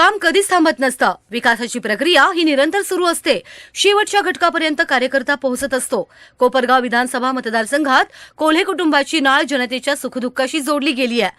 काम कधीच थांबत नसतं. विकासाची प्रक्रिया ही निरंतर सुरू असते. शेवटच्या घटकापर्यंत कार्यकर्ता पोहोचत असतो. कोपरगाव विधानसभा मतदारसंघात कोल्हे कुटुंबाची नाळ जनतेच्या सुखदुःखाशी जोडली गेली आहे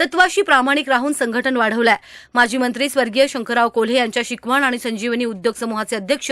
तत्वाशी प्रामाणिक राहून संघटन वाढवलंय. माजी मंत्री स्वर्गीय शंकरराव कोल्हे यांच्या शिकवण आणि संजीवनी उद्योग समूहाचे अध्यक्ष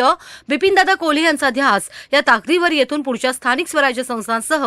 बिपिनदादा कोल्हे यांचा ध्यास या ताकदीवर येथून पुढच्या स्थानिक स्वराज्य संस्थांसह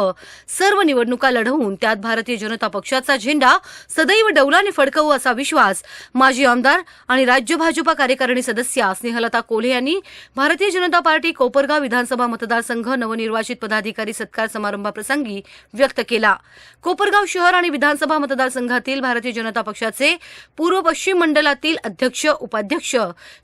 सर्व निवडणुका लढवून त्यात भारतीय जनता पक्षाचा झेंडा सदैव डौलाने फडकवू असा विश्वास माजी आमदार आणि राज्य भाजपा कार्यकारिणी सदस्या स्नेहलता कोल्हे यांनी भारतीय जनता पार्टी कोपरगाव विधानसभा मतदारसंघ नवनिर्वाचित पदाधिकारी सत्कार समारंभाप्रसंगी व्यक्त केला. कोपरगाव शहर आणि विधानसभा मतदारसंघातील भारतीय जनता पक्षाचे पूर्व पश्चिम मंडलातील अध्यक्ष उपाध्यक्ष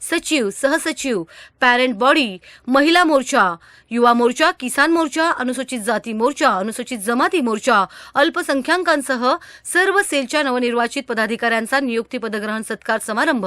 सचिव सहसचिव पॅरेंट बॉडी महिला मोर्चा युवा मोर्चा किसान मोर्चा अनुसूचित जाती मोर्चा अनुसूचित जमाती मोर्चा अल्पसंख्याकांसह सर्व सेलच्या नवनिर्वाचित पदाधिकाऱ्यांचा नियुक्ती पदग्रहण सत्कार समारंभ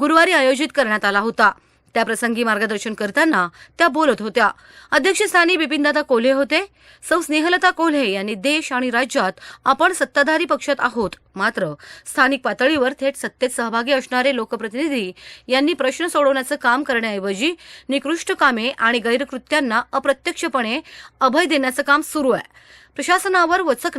गुरुवारी आयोजित करण्यात आला होता. त्याप्रसंगी मार्गदर्शन करताना त्या बोलत होत्या. अध्यक्षस्थानी बिपिनदादा कोल्हे होते. सौ स्नेहलता कोल्हे यांनी देश आणि राज्यात आपण सत्ताधारी पक्षात आहोत. मात्र स्थानिक पातळीवर थेट सत्तेत सहभागी असणारे लोकप्रतिनिधी यांनी प्रश्न सोडवण्याचं काम करण्याऐवजी निकृष्ट कामे आणि गैरकृत्यांना अप्रत्यक्षपणे अभय देण्याचं काम सुरू आहे. प्रशासनावर वचक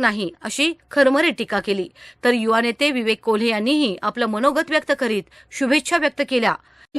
नाही अशी खरमरे टीका केली. तर युवा नेते विवेक कोल्हे यांनीही आपलं मनोगत व्यक्त करीत शुभेच्छा व्यक्त केल्या.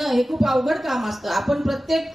हे खूप अवघड काम असतं. आपण प्रत्येक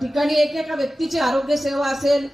ठिकाणी एकेका व्यक्तीची आरोग्य सेवा असेल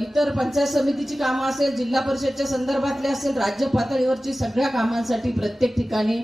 इतर पंचायत समितीची कामं असेल जिल्हा परिषदच्या संदर्भातले असेल राज्य पातळीवरची सगळ्या कामांसाठी प्रत्येक ठिकाणी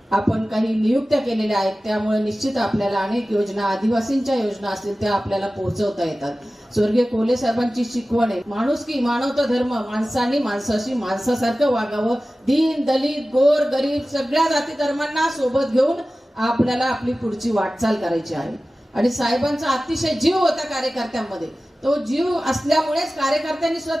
आपण काही नियुक्त्या केलेल्या आहेत. त्यामुळे निश्चित आपल्याला अनेक योजना आदिवासींच्या योजना असतील त्या आपल्याला पोहोचवता येतात. स्वर्गीय कोले साहेबांची शिकवण आहे. माणूस की मानवता धर्म माणसाने माणसाशी माणसासारखं वागावं. दीन दलित गोर गरीब सगळ्या जाती धर्मांना सोबत घेऊन आपल्याला आपली पुढची वाटचाल करायची आहे. आणि साहेबांचा अतिशय जीव होता कार्यकर्त्यांमध्ये. तो जीव असल्यामुळेच कार्यकर्त्यांनी सुद्धा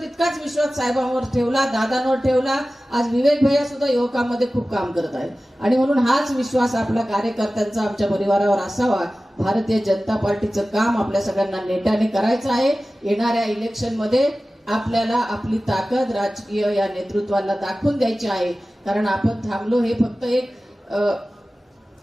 तितकाच विश्वास साहेबांवर ठेवला दादांवर ठेवला. आज विवेक भैया सुद्धा युवकांमध्ये खूप काम करत आहे आणि म्हणून हाच विश्वास आपला कार्यकर्त्यांचा आमच्या परिवारावर असावा. भारतीय जनता पार्टीचं काम आपल्या सगळ्यांना नेटाने करायचं आहे. येणाऱ्या इलेक्शनमध्ये आपल्याला आपली ताकद राजकीय या नेतृत्वाला दाखवून द्यायची आहे. कारण आपण थांबलो हे फक्त एक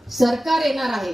सरकार येणार आहे.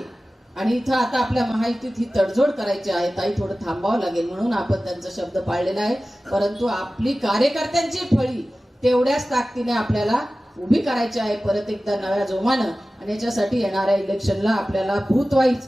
आणि इथं आता आपल्या महायुतीत ही तडजोड करायची आहे. ताई थोडं थांबावं लागेल म्हणून आपण त्यांचा शब्द पाळलेला आहे. परंतु आपली कार्यकर्त्यांची फळी तेवढ्याच ताकदीने आपल्याला उभी करायची आहे. परत एकदा नव्या जोमानं. आणि याच्यासाठी येणाऱ्या इलेक्शनला आपल्याला भूतवाईज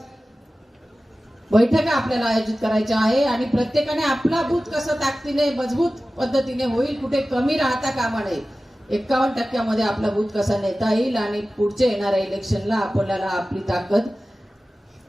बैठका आपल्याला आयोजित करायच्या आहे. आणि प्रत्येकाने आपला भूत कसं ताकदीने मजबूत पद्धतीने होईल कुठे कमी राहता कामा नये. एकावन्न टक्क्यामध्ये आपला बूथ कसा नेता येईल आणि पुढच्या येणाऱ्या इलेक्शनला आपल्याला आपली ताकद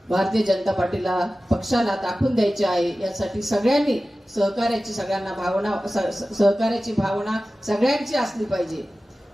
भारतीय जनता पार्टीला पक्षाला दाखवून द्यायची आहे यासाठी सगळ्यांनी सहकार्याची सगळ्यांना भावना सहकार्याची भावना सगळ्यांची असली पाहिजे.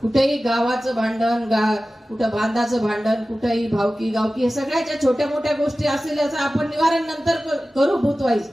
कुठेही गावाचं भांडण गा कुठं बांधाचं भांडण कुठेही भावकी गावकी हे सगळ्याच्या छोट्या मोठ्या गोष्टी असतील याचं आपण निवारण नंतर करू भूतवाईज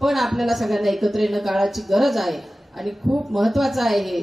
पण आपल्याला सगळ्यांना एकत्र येणं काळाची गरज आहे आणि खूप महत्वाचं आहे हे.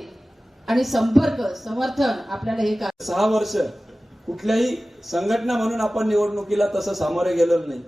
आणि संपर्क समर्थन आपल्याला हे काय सहा वर्ष कुठल्याही संघटना म्हणून आपण निवडणुकीला तसं सामोरे गेलेलो नाही.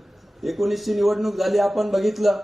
एकोणीसची निवडणूक झाली आपण बघितलं.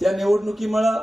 त्या निवडणुकीमुळं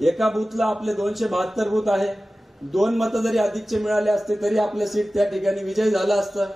एका बूथला आपले दोनशे बहात्तर बूथ आहे. दोन मतं जरी अधिकचे मिळाले असते तरी आपले सीट त्या ठिकाणी विजय झाला असतं.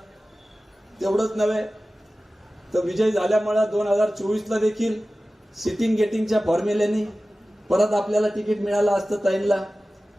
तेवढंच नव्हे तर विजय झाल्यामुळं दोन हजार चोवीसला देखील सिटिंग गेटिंगच्या फॉर्म्युलेने परत आपल्याला तिकीट मिळालं असतं ताईंला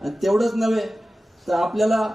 आणि तेवढंच नव्हे तर आपल्याला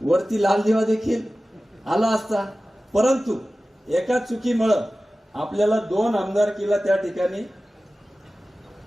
वरती लाल दिवा देखील आला असता. परंतु एका चुकीमुळं आपल्याला दोन आमदारकीला त्या ठिकाणी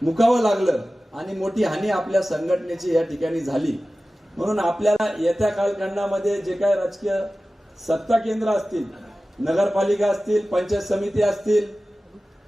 मुकावं लागलं आणि मोठी हानी आपल्या संघटनेची या ठिकाणी झाली. म्हणून आपल्याला येत्या कालखंडामध्ये जे काय राजकीय सत्ता केंद्र असतील नगरपालिका असतील पंचायत समिती असतील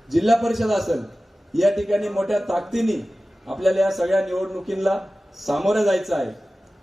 जिल्हा परिषद असेल या ठिकाणी मोठ्या ताकदीने आपल्याला या सगळ्या निवडणुकींना सामोरं जायचं आहे.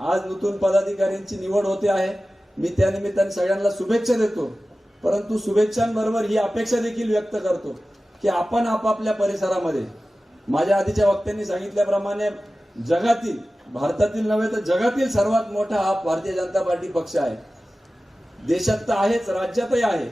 आज नूतन पदाधिकाऱ्यांची निवड होते आहे. मी त्यानिमित्ताने सगळ्यांना शुभेच्छा देतो. परंतु शुभेच्छांबरोबर ही अपेक्षा देखील व्यक्त करतो की आपण आपापल्या परिसरामध्ये माझ्या आधीच्या वक्त्यांनी सांगितल्याप्रमाणे जगातील भारतातील नव्हे तर जगातील सर्वात मोठा हा भारतीय जनता पार्टी पक्ष आहे. देशात तर आहेच राज्यातही आहे.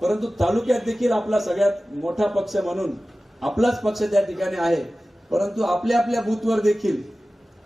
परंतु तालुक्यात देखील आपला सगळ्यात मोठा पक्ष म्हणून आपलाच पक्ष त्या ठिकाणी आहे. परंतु आपल्या आपल्या बूथवर देखील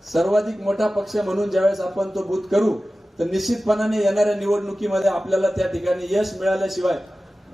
सर्वाधिक मोठा पक्ष म्हणून ज्यावेळेस आपण तो बूथ करू तर निश्चितपणाने येणाऱ्या निवडणुकीमध्ये आपल्याला त्या ठिकाणी यश मिळाल्याशिवाय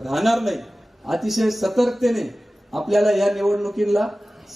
राहणार नाही. अतिशय सतर्कतेने आपल्याला या निवडणुकीला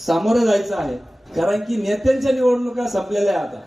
सामोरं जायचं आहे. कारण की नेत्यांच्या निवडणुका संपलेल्या आता.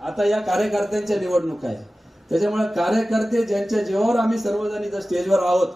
आता या कार्यकर्त्यांच्या निवडणुका आहे त्याच्यामुळे कार्यकर्ते ज्यांच्या जीवावर आम्ही सर्वजण इथं स्टेजवर आहोत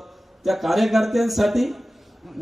त्या कार्यकर्त्यांसाठी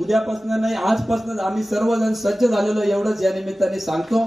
उद्यापासून नाही आजपासून आम्ही सर्वजण सज्ज झालेलो एवढंच या निमित्ताने सांगतो.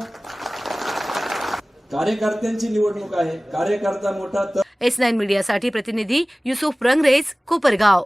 कार्यकर्त्यांची निवडणूक आहे. कार्यकर्ता मोठा तर एस नाईन मीडियासाठी प्रतिनिधी युसुफ रंगरेज कोपरगाव.